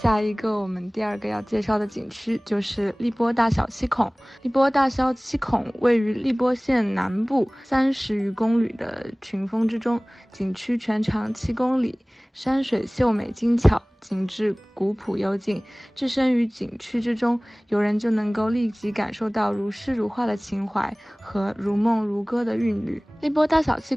下一个我们第二个要介绍的景区就是荔波大小七孔。荔波大小七孔位于荔波县南部三十余公里的群峰之中，景区全长七公里，山水秀美精巧。景致古朴幽静，置身于景区之中，游人就能够立即感受到如诗如画的情怀和如梦如歌的韵律。荔波大小七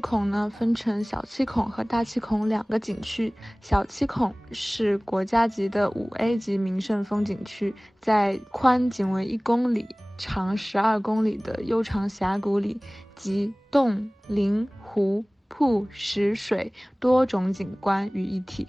孔呢，分成小七孔和大七孔两个景区。小七孔是国家级的五 A 级名胜风景区，在宽仅为一公里、长十二公里的悠长峡谷里，集洞、林、湖、瀑、石、水多种景观于一体。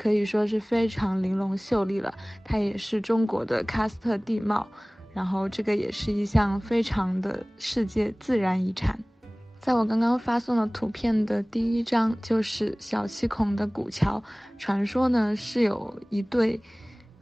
可以说是非常玲珑秀丽了，它也是中国的喀斯特地貌，然后这个也是一项非常的世界自然遗产。在我刚刚发送的图片的第一张就是小七孔的古桥，传说呢是有一对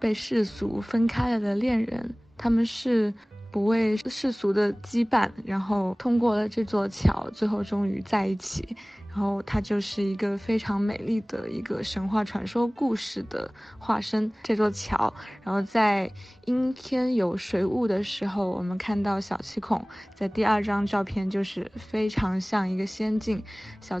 被世俗分开了的恋人，他们是不为世俗的羁绊，然后通过了这座桥，最后终于在一起。然后它就是一个非常美丽的一个神话传说故事的化身。这座桥，然后在阴天有水雾的时候，我们看到小七孔在第二张照片就是非常像一个仙境。小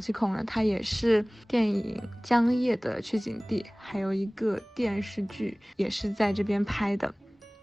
七孔呢，它也是电影《江夜》的取景地，还有一个电视剧也是在这边拍的。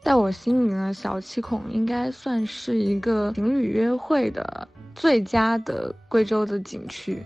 在我心里呢，小七孔应该算是一个情侣约会的。最佳的贵州的景区，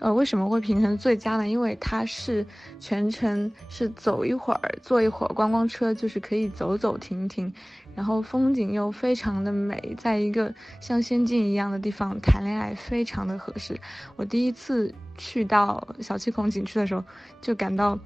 呃，为什么会评成最佳呢？因为它是全程是走一会儿，坐一会儿观光车，就是可以走走停停，然后风景又非常的美，在一个像仙境一样的地方谈恋爱非常的合适。我第一次去到小七孔景区的时候，就感到，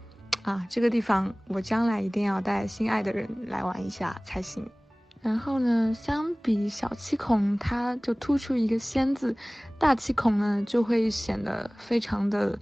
啊，这个地方我将来一定要带心爱的人来玩一下才行。然后呢，相比小七孔，它就突出一个“仙”字；大七孔呢，就会显得非常的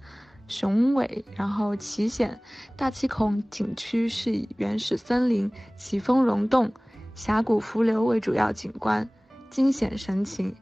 雄伟，然后奇险。大七孔景区是以原始森林、奇峰溶洞、峡谷伏流为主要景观，惊险神情，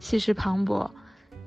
气势磅礴，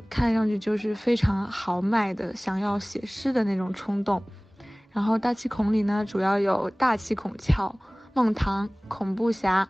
看上去就是非常豪迈的，想要写诗的那种冲动。然后大气孔里呢，主要有大气孔桥。梦塘、恐怖峡、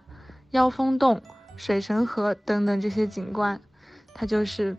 妖风洞、水神河等等这些景观，它就是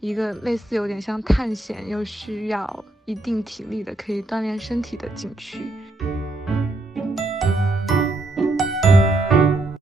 一个类似有点像探险又需要一定体力的，可以锻炼身体的景区。